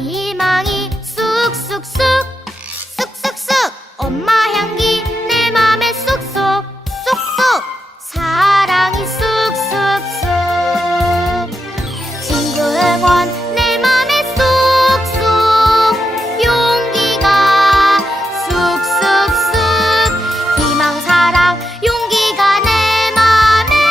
희망이 쑥쑥쑥. 쑥쑥쑥. 엄마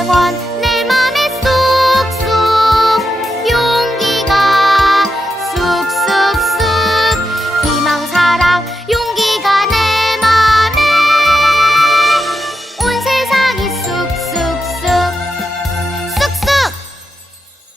I want